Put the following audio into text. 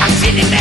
I'm sitting